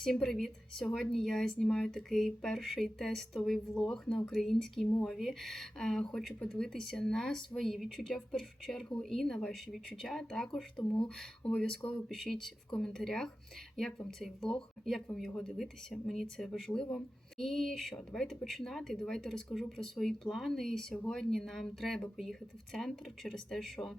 Всім привіт! Сьогодні я знімаю такий перший тестовий влог на українській мові. Е, Хочу подивитися на свої відчуття в першу чергу і на ваші відчуття також. Тому обов'язково пишіть в коментарях, як вам цей влог, як вам його дивитися. Мені це важливо. І що, давайте починати. Давайте розкажу про свої плани. Сьогодні нам треба поїхати в центр через те, що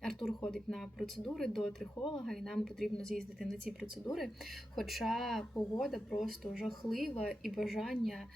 Артур ходить на процедури до трихолога, і нам потрібно з'їздити на ці процедури. Хоча погода просто жахлива і бажання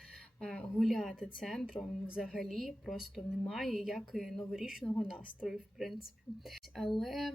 гуляти центром взагалі просто немає, як і новорічного настрою, в принципі. Але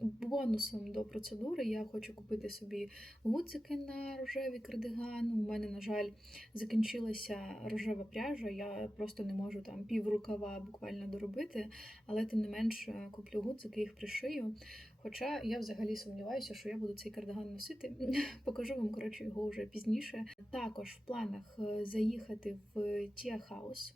бонусом до процедури я хочу купити собі гудзики на рожевий кардиган. У мене, на жаль, закінчилася рожева пряжа. Я просто не можу там пів рукава буквально доробити, але тим не менш куплю гудзики, їх пришию. Хоча я взагалі сумніваюся, що я буду цей кардиган носити. Покажу вам коротше його вже пізніше. Також в планах е, заїхати в Тія Хаус.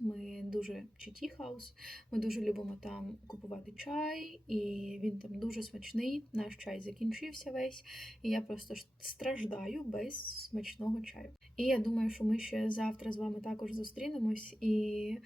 Ми дуже чи Ті Хаус. Ми дуже любимо там купувати чай, і він там дуже смачний. Наш чай закінчився весь, і я просто страждаю без смачного чаю. І я думаю, що ми ще завтра з вами також зустрінемось і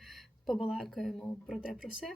побалакаємо про те про все.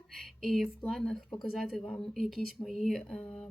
І в планах показати вам якісь мої е,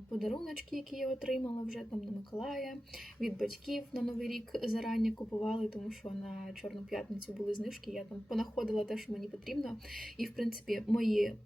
подаруночки, які я отримала вже там на Миколая від батьків на Новий рік зарані купували, тому що на Чорну п'ятницю були знижки. Я там понаходила те, що мені потрібно. І, в принципі, мої е,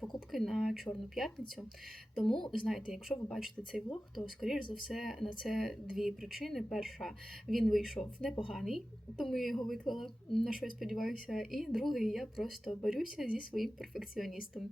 покупки на Чорну п'ятницю. Тому, знаєте, якщо ви бачите цей влог, то скоріш за все на це дві причини. Перша, він вийшов непоганий, тому я його виклала, на що я сподіваюся. І другий, я просто борюся зі своїм перфекціоністом.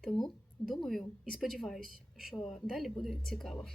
Тому думаю і сподіваюся, що далі буде цікаво.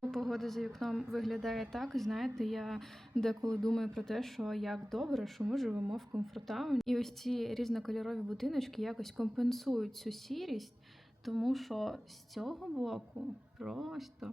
Погода за вікном виглядає так. Знаєте, я деколи думаю про те, що як добре, що ми живемо в комфортауні. І ось ці різнокольорові будиночки якось компенсують цю сірість, тому що з цього боку просто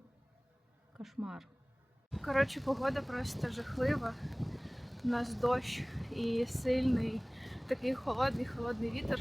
кошмар. Коротше, погода просто жахлива. У нас дощ і сильний, такий холодний, холодний вітер,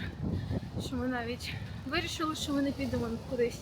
що ми навіть вирішили, що ми не підемо кудись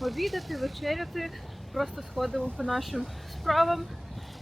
обідати, вечеряти. Просто сходимо по нашим справам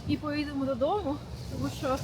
і поїдемо додому, тому що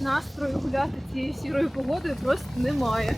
настрою гуляти цією сірою погодою просто немає.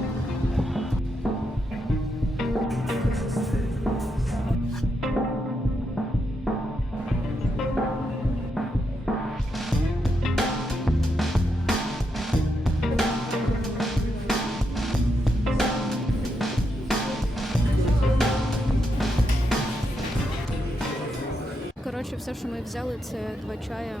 Що це два чая.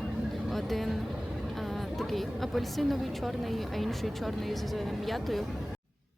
Один а, такий апельсиновий чорний, а інший чорний з м'ятою.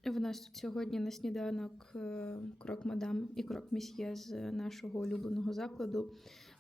В нас тут сьогодні на сніданок е, крок мадам і крок місьє з нашого улюбленого закладу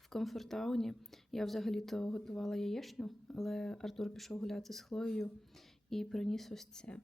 в Комфортауні. Я взагалі-то готувала яєчню, але Артур пішов гуляти з Хлоєю і приніс ось це.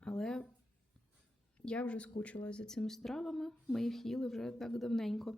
Але я вже скучила за цими стравами, ми їх їли вже так давненько.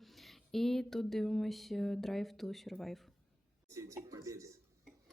І тут дивимось е, Drive to Survive. Идти к победе.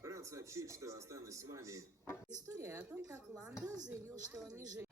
Рад сообщить, что останусь с вами История о том, как Ландо заявил, что не жалеет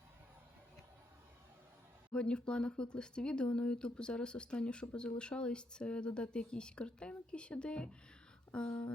Сьогодні в планах викласти відео на YouTube. Зараз останнє, що позалишалось, це додати якісь картинки сюди,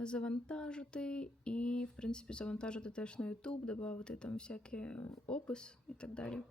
завантажити і, в принципі, завантажити теж на YouTube, додати там всякий опис і так далі.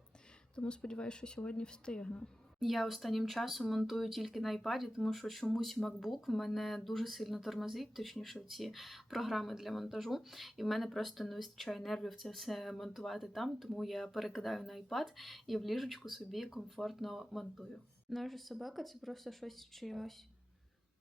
Тому сподіваюся, що сьогодні встигну. Я останнім часом монтую тільки на iPad, тому що чомусь MacBook в мене дуже сильно тормозить, точніше, ці програми для монтажу. І в мене просто не вистачає нервів це все монтувати там, тому я перекидаю на iPad і в ліжечку собі комфортно монтую. Наша собака це просто щось з чимось.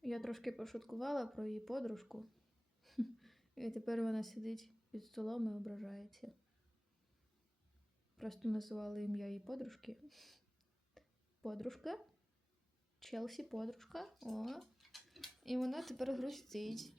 Я трошки пошуткувала про її подружку, і тепер вона сидить під столом і ображається. Просто називали ім'я її подружки. Подружка. Челсі подружка. О. І вона тепер грустить.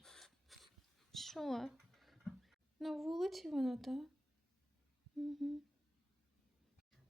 Що? На вулиці вона, так? Угу.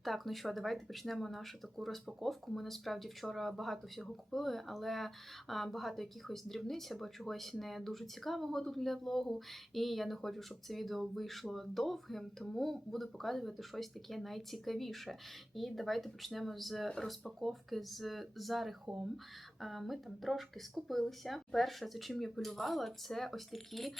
Так, ну що, давайте почнемо нашу таку розпаковку. Ми насправді вчора багато всього купили, але багато якихось дрібниць або чогось не дуже цікавого тут для влогу. І я не хочу, щоб це відео вийшло довгим, тому буду показувати щось таке найцікавіше. І давайте почнемо з розпаковки з Зарихом. А, Ми там трошки скупилися. Перше, за чим я полювала, це ось такі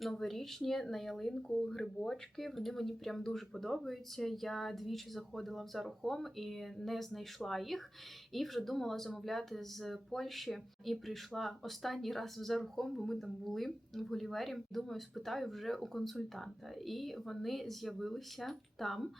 новорічні на ялинку грибочки. Вони мені прям дуже подобаються. Я двічі заходила в Зарухом і не знайшла їх. І вже думала замовляти з Польщі. І прийшла останній раз в Зарухом, бо ми там були в Гулівері. Думаю, спитаю вже у консультанта. І вони з'явилися там.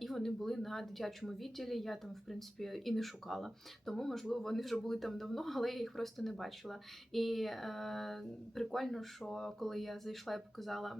І вони були на дитячому відділі. Я там, в принципі, і не шукала. Тому, можливо, вони вже були там давно, але я їх просто не бачила. І е, прикольно, що коли я зайшла і показала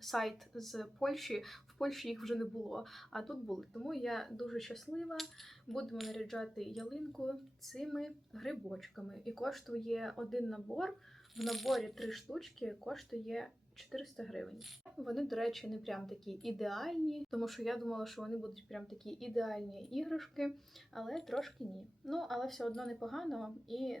сайт з Польщі, в Польщі їх вже не було, а тут були. Тому я дуже щаслива. Будемо наряджати ялинку цими грибочками. І коштує один набор. В наборі три штучки коштує 400 гривень. Вони, до речі, не прям такі ідеальні, тому що я думала, що вони будуть прям такі ідеальні іграшки, але трошки ні. Ну, але все одно непогано і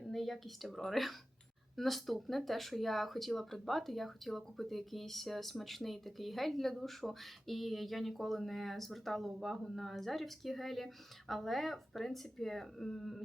не якість Аврори. Наступне, те, що я хотіла придбати, я хотіла купити якийсь е, смачний такий гель для душу, і я ніколи не звертала увагу на зарівські гелі. Але в принципі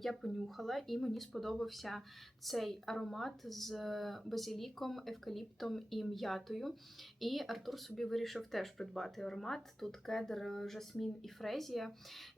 я понюхала і мені сподобався цей аромат з базіліком, евкаліптом і м'ятою. І Артур собі вирішив теж придбати аромат. Тут кедр, жасмін і фрезія.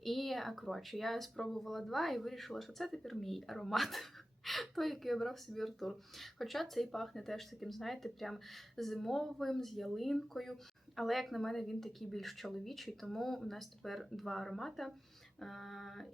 І коротше, я спробувала два і вирішила, що це тепер мій аромат. Той, який обрав собі Артур. Хоча цей пахне теж таким, знаєте, прям зимовим, з ялинкою. Але, як на мене, він такий більш чоловічий, тому у нас тепер два аромата.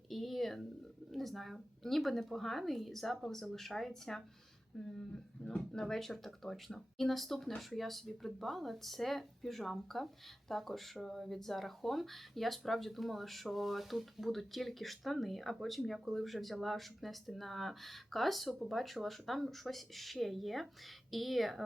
І не знаю, ніби непоганий, запах залишається. Ну, на вечір так точно. І наступне, що я собі придбала, це піжамка, також е, від Zara Home. Я справді думала, що тут будуть тільки штани, а потім я, коли вже взяла, щоб нести на касу, побачила, що там щось ще є. І е,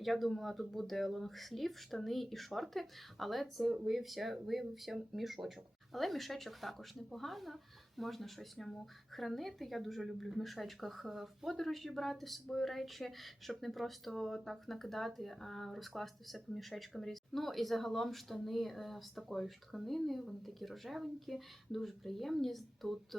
я думала, тут буде лонгслів, штани і шорти, але це виявився, виявився мішочок. Але мішечок також непогано, можна щось в ньому хранити. Я дуже люблю в мішечках е, в подорожі брати з собою речі, щоб не просто так накидати, а розкласти все по мішечкам різ. Ну і загалом штани е, з такої ж тканини, вони такі рожевенькі, дуже приємні. Тут е,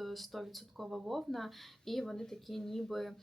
100% вовна, і вони такі ніби е,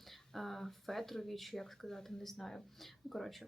фетрові, чи як сказати, не знаю. Ну, коротше,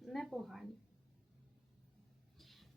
непогані.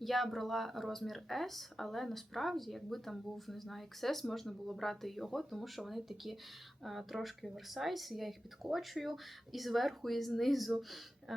Я брала розмір S, але насправді, якби там був, не знаю, XS, можна було брати його, тому що вони такі е, трошки оверсайз, я їх підкочую і зверху, і знизу. Е,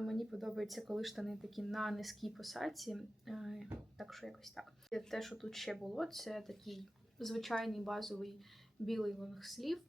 мені подобається, коли штани такі на низькій посадці. Е, так що якось так. Те, що тут ще було, це такий звичайний базовий білий лонгслів.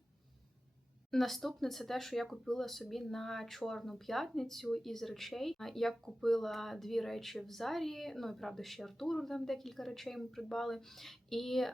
Наступне це те, що я купила собі на чорну п'ятницю із речей. Я купила дві речі в Зарі, ну і правда ще Артуру там декілька речей ми придбали. І е,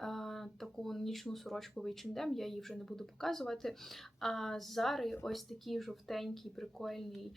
таку нічну сорочку в H&M, я її вже не буду показувати. А з Зари ось такий жовтенький, прикольний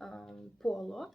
е, поло.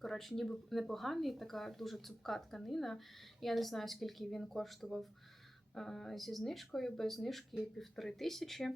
Коротше, ніби непоганий, така дуже цупка тканина. Я не знаю, скільки він коштував е, зі знижкою, без знижки півтори тисячі.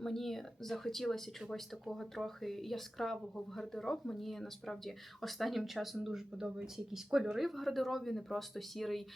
Мені захотілося чогось такого трохи яскравого в гардероб. Мені насправді останнім часом дуже подобаються якісь кольори в гардеробі, не просто сірий,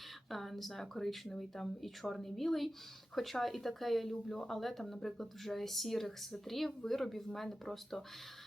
не знаю, коричневий там і чорний білий. Хоча і таке я люблю, але там, наприклад, вже сірих светрів, виробів в мене просто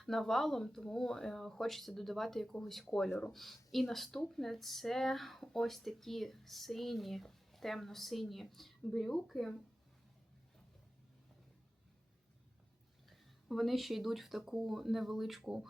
навалом, тому е, хочеться додавати якогось кольору. І наступне це ось такі сині, темно-сині брюки. Вони ще йдуть в таку невеличку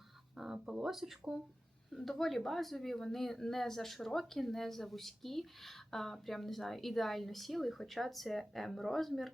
полосочку. Доволі базові, вони не за широкі, не за вузькі, прям не знаю, ідеально сіли, хоча це М розмір.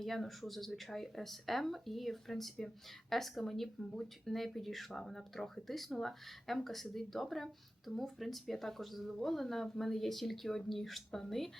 Я ношу зазвичай SM, і, в принципі, S мені, б, мабуть, не підійшла. Вона б трохи тиснула. М сидить добре, тому, в принципі, я також задоволена. В мене є тільки одні штани,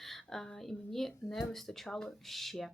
і мені не вистачало ще.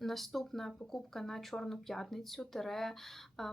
Наступна покупка на Чорну п'ятницю тире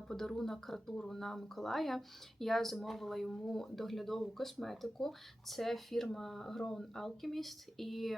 подарунок Артуру на Миколая. Я замовила йому доглядову косметику. Це фірма Grown Alchemist, і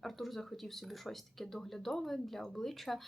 Артур захотів собі щось таке доглядове для обличчя.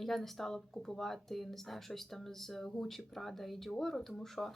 Я не стала купувати, не знаю, щось там з Gucci, Prada і Dior, тому що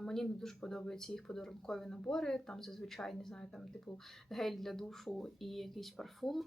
мені не дуже подобаються їх подарункові набори. Там зазвичай не знаю, там типу гель для душу і якийсь парфум.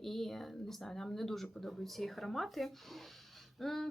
І не знаю, нам не дуже подобаються їх аромати.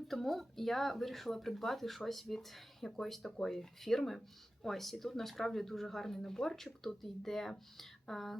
Тому я вирішила придбати щось від якоїсь такої фірми. Ось, і тут насправді дуже гарний наборчик. Тут йде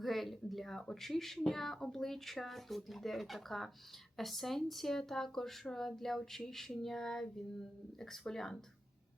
гель для очищення обличчя, тут йде така есенція також для очищення. Він ексфоліант.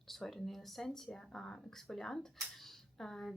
Сорі, не есенція, а ексфоліант.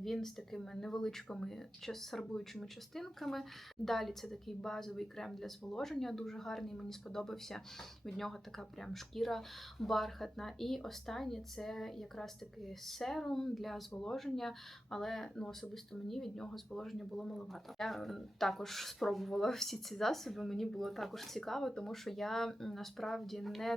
Він з такими невеличкими сарбуючими частинками. Далі це такий базовий крем для зволоження, дуже гарний. Мені сподобався. Від нього така прям шкіра бархатна. І останнє це якраз таки серум для зволоження, але ну особисто мені від нього зволоження було маловато. Я також спробувала всі ці засоби. Мені було також цікаво, тому що я насправді не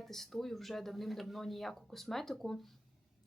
тестую вже давним-давно ніяку косметику.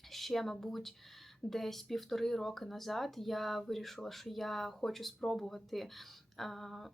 Ще, мабуть, десь півтори роки назад я вирішила, що я хочу спробувати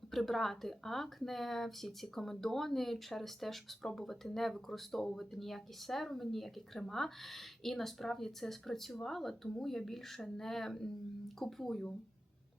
прибрати акне, всі ці комедони через те, щоб спробувати не використовувати ніякі серуми, ніякі крема. І насправді це спрацювало, тому я більше не купую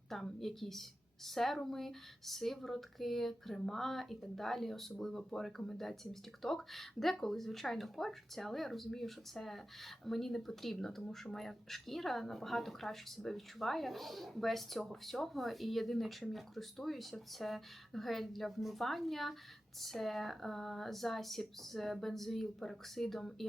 там якісь. Серуми, сиворотки, крема і так далі, особливо по рекомендаціям з TikTok. Деколи, звичайно, хочеться, але я розумію, що це мені не потрібно, тому що моя шкіра набагато краще себе відчуває без цього всього. І єдине, чим я користуюся, це гель для вмивання, це е, засіб з бензоїл-пероксидом і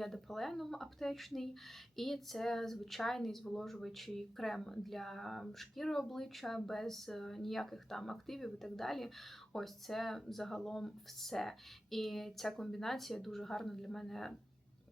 адепаленом аптечний, і це звичайний зволожуючий крем для шкіри обличчя без е, ніяких там активів і так далі. Ось це загалом все. І ця комбінація дуже гарно для мене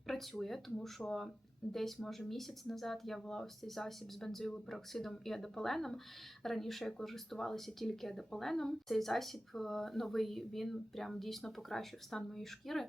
працює, тому що десь, може, місяць назад я ввела ось цей засіб з бензоїлопероксидом і адепаленом. Раніше я користувалася тільки адепаленом. Цей засіб е, новий, він прям дійсно покращив стан моєї шкіри.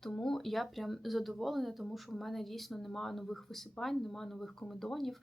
Тому я прям задоволена, тому що в мене дійсно немає нових висипань, немає нових комедонів.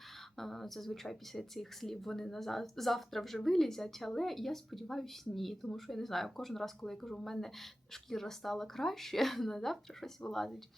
Зазвичай після цих слів вони на завтра вже вилізять, але я сподіваюся, ні. Тому що я не знаю, кожен раз, коли я кажу, в мене шкіра стала краще, на завтра щось вилазить.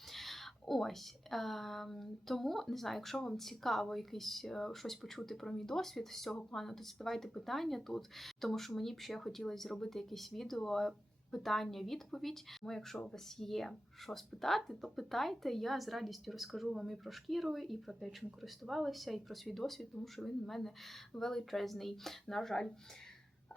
Ось ем, тому не знаю, якщо вам цікаво якийсь е, щось почути про мій досвід з цього плану, то задавайте питання тут, тому що мені б ще хотілося зробити якесь відео. Питання, відповідь. Тому, якщо у вас є що спитати, то питайте. Я з радістю розкажу вам і про шкіру, і про те, чим користувалася, і про свій досвід, тому що він у мене величезний, на жаль.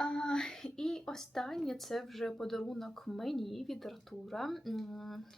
А, і останнє це вже подарунок мені від Артура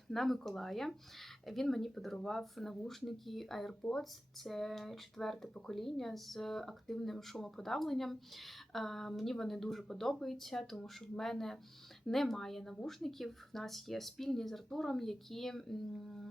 на Миколая. Він мені подарував навушники AirPods. Це четверте покоління з активним шумоподавленням. А, Мені вони дуже подобаються, тому що в мене немає навушників. У нас є спільні з Артуром, які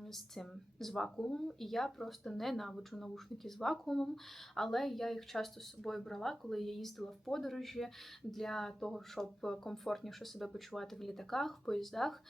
з цим з вакуумом. І я просто ненавиджу навушники з вакуумом, але я їх часто з собою брала, коли я їздила в подорожі для того, щоб комфортніше себе почувати в літаках, в поїздах.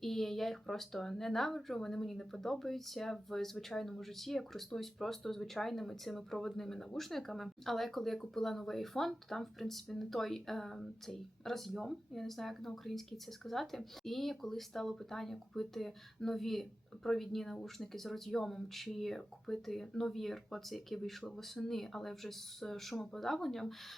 І я їх просто ненавиджу, вони мені не подобаються. В звичайному житті я користуюсь просто звичайними цими проводними навушниками. Але коли я купила новий iPhone, то там, в принципі, не той е, цей розйом, я не знаю, як на українській це сказати. І коли стало питання купити нові провідні навушники з розйомом, чи купити нові AirPods, які вийшли восени, але вже з шумоподавленням,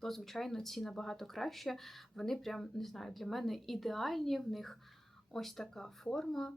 то звичайно ці набагато краще. Вони прям не знаю, для мене ідеальні. В них ось така форма.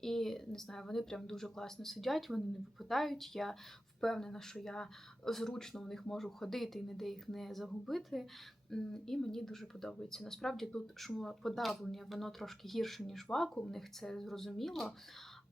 І не знаю, вони прям дуже класно сидять, вони не випадають. Я впевнена, що я зручно в них можу ходити і ніде їх не загубити. І мені дуже подобається. Насправді тут шумоподавлення, воно трошки гірше, ніж вакуумних, це зрозуміло.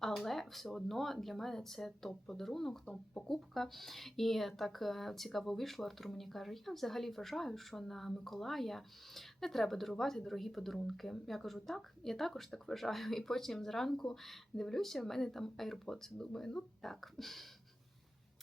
Але все одно для мене це топ-подарунок, топ-покупка. І так е, цікаво вийшло. Артур мені каже: я взагалі вважаю, що на Миколая не треба дарувати дорогі подарунки. Я кажу, так, я також так вважаю. І потім зранку дивлюся, в мене там AirPods. Думаю, ну так.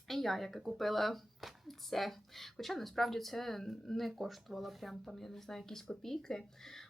І я, яка купила це. Хоча насправді це не коштувало прям там, я не знаю, якісь копійки.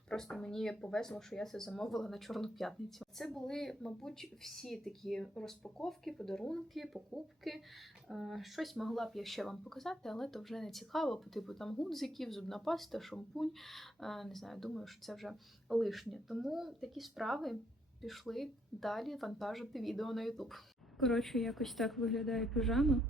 Просто мені повезло, що я це замовила на Чорну п'ятницю. Це були, мабуть, всі такі розпаковки, подарунки, покупки. Е, Щось могла б я ще вам показати, але то вже не цікаво, по типу там гудзиків, зубна паста, шампунь. Е, Не знаю, думаю, що це вже лишнє. Тому такі справи пішли далі вантажити відео на YouTube. Коротше, якось так виглядає піжама.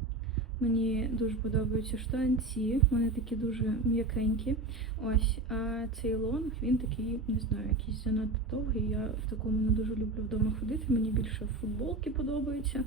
Мені дуже подобаються штанці, вони такі дуже м'якенькі. Ось, а цей лонг, він такий, не знаю, якийсь занадто довгий. Я в такому не дуже люблю вдома ходити. Мені більше футболки подобаються.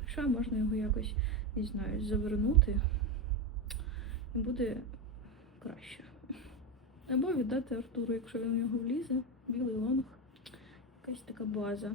Хоча можна його якось, не знаю, завернути. І буде краще. Або віддати Артуру, якщо він в нього влізе. Білий лонг. Якась така база.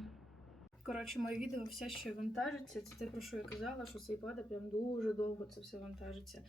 Коротше, моє відео все ще вантажиться. Це те, про що я казала, що цей пада прям дуже довго це все вантажиться.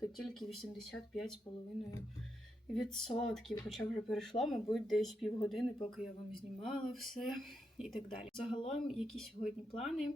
Тут тільки 85,5%. Хоча вже перейшло, мабуть, десь півгодини, поки я вам знімала все і так далі. Загалом, які сьогодні плани?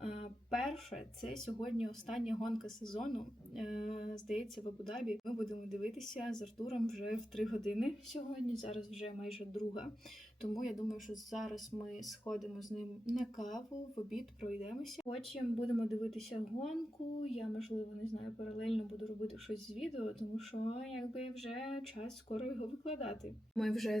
Перше, це сьогодні остання гонка сезону. Е, Здається, в Абу-Дабі. Ми будемо дивитися з Артуром вже в 3 години сьогодні. Зараз вже майже друга. Тому я думаю, що зараз ми сходимо з ним на каву, в обід пройдемося. Потім будемо дивитися гонку. Я, можливо, не знаю, паралельно буду робити щось з відео, тому що якби вже час скоро його викладати. Ми вже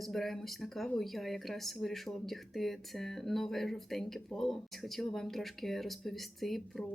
збираємось на каву. Я якраз вирішила вдягти це нове жовтеньке поло. Хотіла вам трошки розповісти про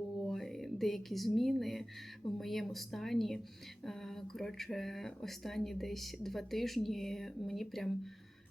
деякі зміни в моєму стані. Е, Коротше, останні десь два тижні мені прям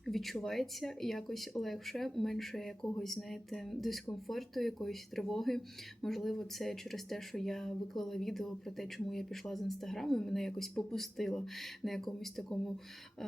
відчувається якось легше, менше якогось, знаєте, дискомфорту, якоїсь тривоги. Можливо, це через те, що я виклала відео про те, чому я пішла з інстаграму, і мене якось попустило на якомусь такому е,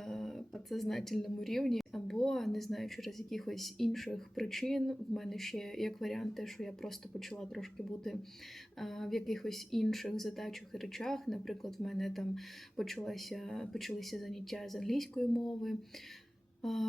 підсознательному рівні, або не знаю, через якихось інших причин. В мене ще як варіант, те, що я просто почала трошки бути е, в якихось інших задачах і речах. Наприклад, в мене там почалася почалися заняття з англійської мови.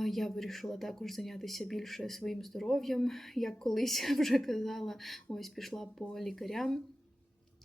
Я вирішила також зайнятися більше своїм здоров'ям, як колись вже казала. Ось пішла по лікарям.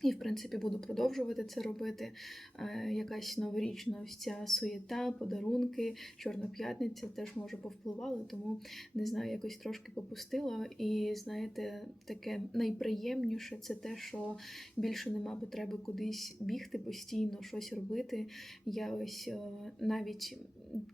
І, в принципі, буду продовжувати це робити. Е, якась новорічна ось ця суєта, подарунки, Чорна п'ятниця теж може повпливали, тому не знаю, якось трошки попустила. І знаєте, таке найприємніше це те, що більше нема потреби кудись бігти постійно, щось робити. Я ось е, навіть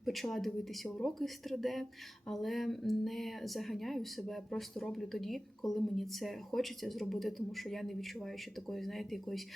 почала дивитися уроки з 3D, але не заганяю себе, просто роблю тоді, коли мені це хочеться зробити, тому що я не відчуваю ще такої, знаєте, якоїсь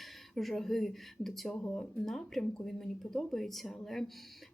жаги до цього напрямку. Він мені подобається, але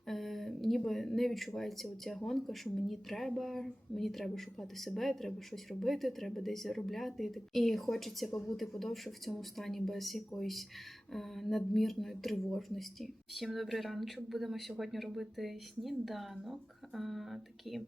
е, ніби не відчувається оця гонка, що мені треба, мені треба шукати себе, треба щось робити, треба десь заробляти. І, хочеться побути подовше в цьому стані без якоїсь е, надмірної тривожності. Всім добрий раночок. Будемо сьогодні робити сніданок. А, такі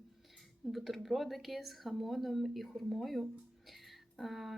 бутербродики з хамоном і хурмою.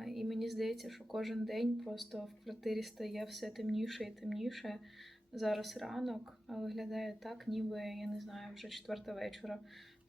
І мені здається, що кожен день просто в квартирі стає все темніше і темніше. Зараз ранок, виглядає так, ніби я не знаю, вже четверта вечора.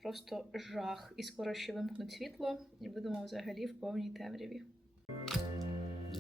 Просто жах. І скоро ще вимкнуть світло, і будемо взагалі в повній темряві.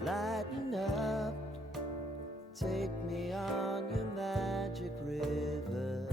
Up, take me on your magic river.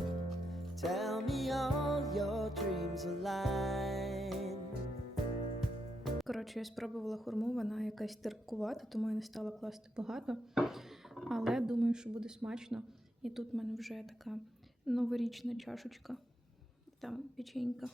Tell me all your dreams align. Коротше, я спробувала хурму, вона якась терпкувата, тому я не стала класти багато. Але думаю, що буде смачно. І тут в мене вже така новорічна чашечка. Там печенька.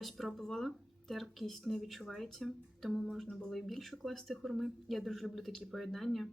Спробувала. Терпкість не відчувається, тому можна було і більше класти хурми. Я дуже люблю такі поєднання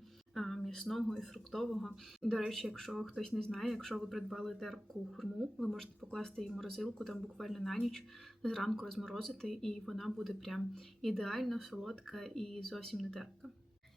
м'ясного і фруктового. До речі, якщо хтось не знає, якщо ви придбали терпку хурму, ви можете покласти її в морозилку там буквально на ніч, зранку розморозити, і вона буде прям ідеально солодка і зовсім не терпка.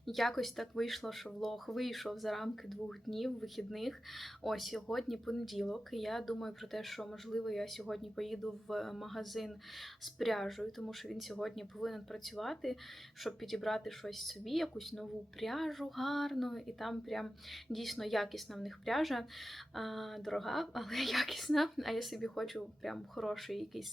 Якось так вийшло, що влог вийшов за рамки двох днів вихідних. Ось сьогодні понеділок. Я думаю про те, що можливо я сьогодні поїду в магазин з пряжею, тому що він сьогодні повинен працювати, щоб підібрати щось собі, якусь нову пряжу гарну, і там прям дійсно якісна в них пряжа. А, дорога, але якісна. А я собі хочу прям хороший якийсь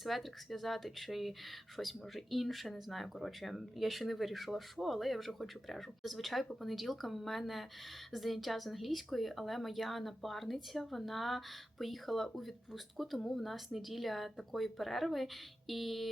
светрик зв'язати, чи щось може інше. Не знаю. Коротше, я ще не вирішила, що, але я вже хочу пряжу. Зазвичай по понеділкам в мене заняття з англійської, але моя напарниця вона поїхала у відпустку, тому в нас неділя такої перерви. І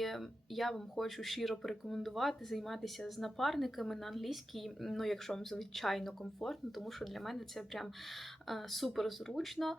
я вам хочу щиро порекомендувати займатися з напарниками на англійській, ну якщо вам звичайно комфортно, тому що для мене це прям е, супер зручно.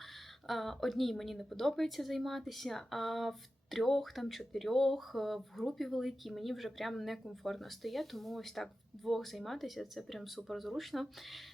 Е, Одній мені не подобається займатися, а в трьох, там чотирьох, е, в групі великій мені вже прям некомфортно стає, тому ось так вдвох займатися це прям супер зручно.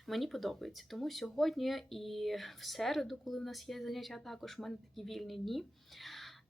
Мені подобається. Тому сьогодні і в середу, коли в нас є заняття, також в мене такі вільні дні.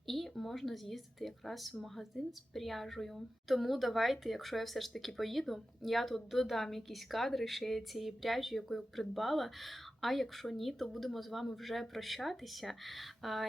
І можна з'їздити якраз в магазин з пряжею. Тому давайте, якщо я все ж таки поїду, я тут додам якісь кадри ще цієї пряжі, яку я придбала. А якщо ні, то будемо з вами вже прощатися.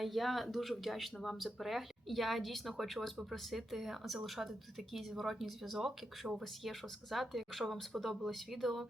Я дуже вдячна вам за перегляд. Я дійсно хочу вас попросити залишати тут такий зворотній зв'язок, якщо у вас є що сказати, якщо вам сподобалось відео.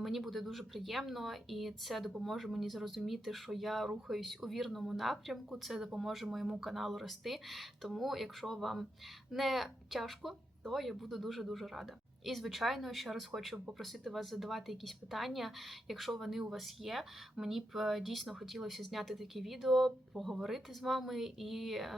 Мені буде дуже приємно, і це допоможе мені зрозуміти, що я рухаюсь у вірному напрямку. Це допоможе моєму каналу рости. Тому, якщо вам не тяжко, то я буду дуже дуже рада. І, звичайно, ще раз хочу попросити вас задавати якісь питання, якщо вони у вас є. Мені б е, дійсно хотілося зняти таке відео, поговорити з вами і е,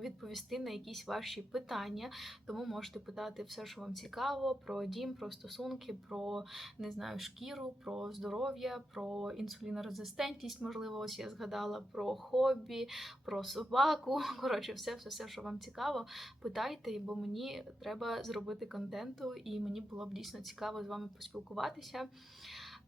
відповісти на якісь ваші питання. Тому можете питати все, що вам цікаво, про дім, про стосунки, про не знаю, шкіру, про здоров'я, про інсулінорезистентність, можливо, ось я згадала, про хобі, про собаку. Коротше, все, все, все, що вам цікаво, питайте, бо мені треба зробити контенту, мені було б дійсно цікаво з вами поспілкуватися.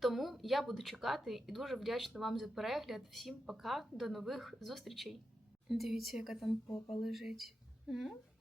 Тому я буду чекати і дуже вдячна вам за перегляд. Всім пока, до нових зустрічей. Дивіться, яка там попа лежить.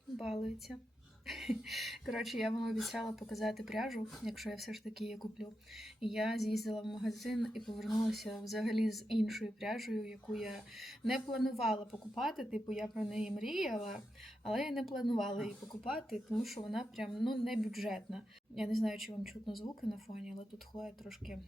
Балується. Коротше, я вам обіцяла показати пряжу, якщо я все ж таки її куплю. І я з'їздила в магазин і повернулася взагалі з іншою пряжею, яку я не планувала покупати. Типу, я про неї мріяла, але я не планувала її покупати, тому що вона прям ну не бюджетна. Я не знаю, чи вам чутно звуки на фоні, але тут Хлоя трошки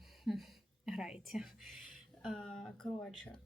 грається. Коротше,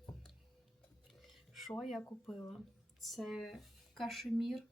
що я купила? Це кашемір.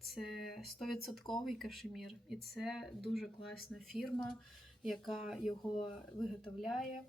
Це 100% кашемір, і це дуже класна фірма, яка його виготовляє.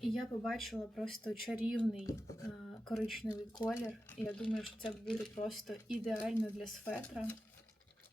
І я побачила просто чарівний е, коричневий колір. І я думаю, що це буде просто ідеально для светра.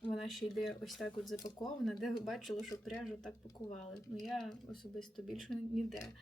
Вона ще йде ось так от запакована, де ви бачили, що пряжу так пакували. Ну я особисто більше ніде.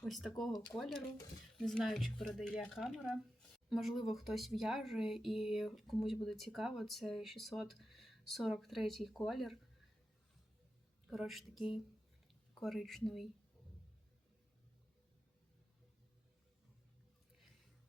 Ось такого кольору. Не знаю, чи передає камера. Можливо, хтось в'яже і комусь буде цікаво. Це 643 колір. Коротше, такий коричневий.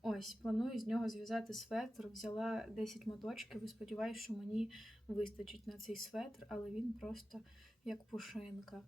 Ось, планую з нього зв'язати светр. Взяла 10 моточків і сподіваюся, що мені вистачить на цей светр, але він просто як пушинка.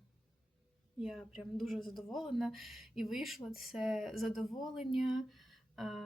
Я прям дуже задоволена. І вийшло це задоволення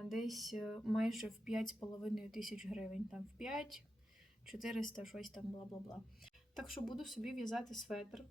десь е, майже в 5,5 тисяч гривень. Там в 5, 400, щось там, бла-бла-бла. Так що буду собі в'язати светр.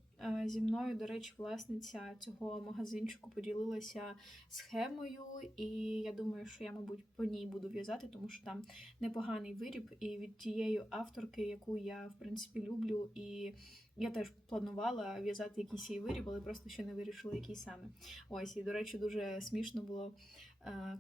Зі мною, до речі, власниця цього магазинчику поділилася схемою, і я думаю, що я, мабуть, по ній буду в'язати, тому що там непоганий виріб, і від тієї авторки, яку я, в принципі, люблю, і я теж планувала в'язати якийсь її виріб, але просто ще не вирішила, який саме. Ось, і, до речі, дуже смішно було,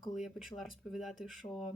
коли я почала розповідати, що.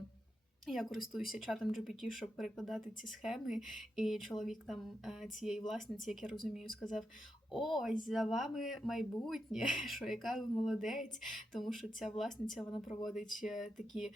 Я користуюся чатом GPT, щоб перекладати ці схеми, і чоловік там е, цієї власниці, як я розумію, сказав: Ось за вами майбутнє, що яка ви молодець, тому що ця власниця вона проводить е, такі е,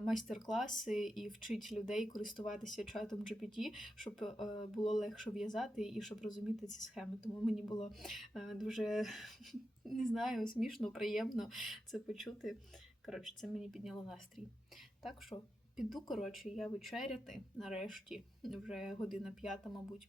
майстер-класи і вчить людей користуватися чатом GPT, щоб е, було легше в'язати і щоб розуміти ці схеми. Тому мені було е, дуже не знаю, смішно, приємно це почути. Коротше, це мені підняло настрій. Так що піду, коротше, я вечеряти нарешті, вже година п'ята, мабуть.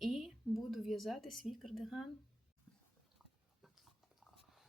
І буду в'язати свій кардиган.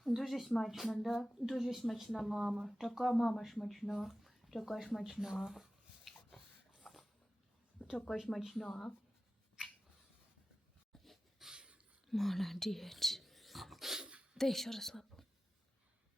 Дуже смачно, да? Дуже смачна мама. Така мама смачна. Така смачна. Така смачна. Молодець. Дай ще раз лапу.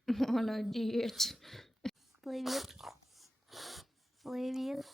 Молодець. Привет. Привет.